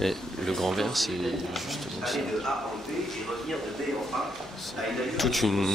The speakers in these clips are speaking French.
Le grand verre, c'est justement ça. Toute une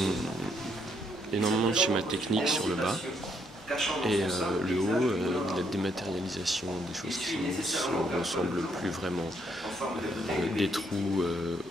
énormément de schémas techniques sur le bas et euh, le haut, euh, la dématérialisation des choses qui ne ressemblent plus vraiment. Euh, des trous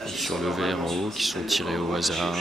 sur le verre en haut qui sont tirés au hasard.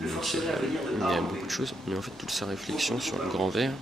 il y, a, beaucoup de choses. Mais en fait, toute sa réflexion sur le grand verre,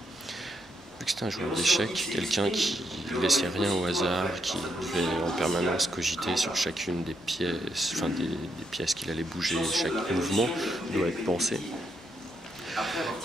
vu c'était un joueur d'échecs, quelqu'un qui laissait rien au hasard, qui devait en permanence cogiter sur chacune des pièces, enfin des pièces qu'il allait bouger, chaque mouvement doit être pensé.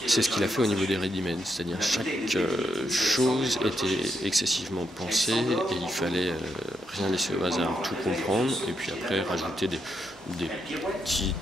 C'est ce qu'il a fait au niveau des ready c'est-à-dire chaque euh, chose était excessivement pensée et il fallait euh, rien laisser au hasard, tout comprendre et puis après rajouter des, petites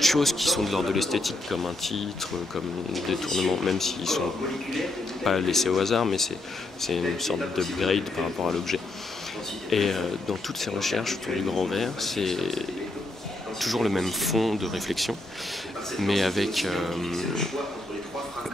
choses qui sont de l'ordre de l'esthétique comme un titre, comme des tournements, même s'ils sont pas laissés au hasard, mais c'est une sorte d'upgrade par rapport à l'objet. Et euh, dans toutes ces recherches autour du grand verre, c'est toujours le même fond de réflexion, mais avec euh,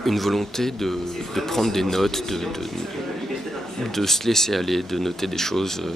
une volonté de, prendre des notes, de, de, se laisser aller, de noter des choses euh,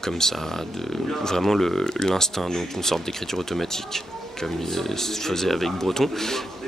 comme ça, de, vraiment l'instinct, donc une sorte d'écriture automatique, comme il se faisait avec Breton,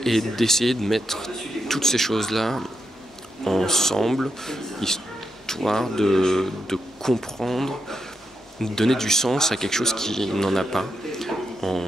et d'essayer de mettre toutes ces choses-là ensemble, histoire de, de comprendre, donner du sens à quelque chose qui n'en a pas, en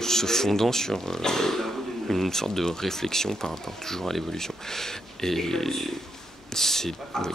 se fondant sur euh, une sorte de réflexion par rapport toujours à l'évolution. Et c'est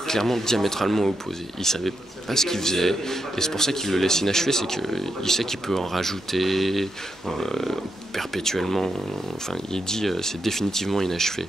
clairement diamétralement opposé. Il savait pas ce qu'il faisait, et c'est pour ça qu'il le laisse inachevé, c'est qu'il sait qu'il peut en rajouter euh, perpétuellement. Enfin, il dit euh, c'est définitivement inachevé.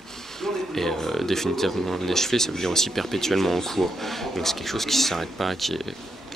Et définitivement inachevé, ça veut dire aussi perpétuellement en cours. Donc c'est quelque chose qui ne s'arrête pas, qui est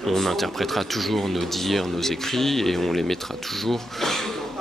on interprétera toujours nos dires, nos écrits, et on les mettra toujours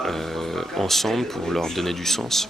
euh, ensemble pour leur donner du sens.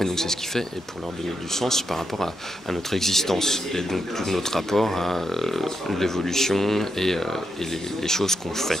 Et donc c'est ce qu'il fait, et pour leur donner du sens par rapport à, notre existence, et donc tout notre rapport à euh, l'évolution et, euh, les, choses qu'on fait.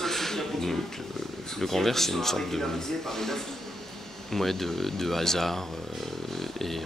le grand verre, c'est une sorte de, de, hasard et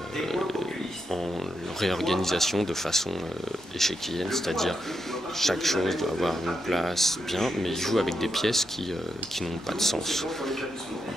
en réorganisation de façon échéquienne, c'est-à-dire chaque chose doit avoir une place bien, mais il joue avec des pièces qui, qui n'ont pas de sens.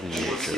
Donc,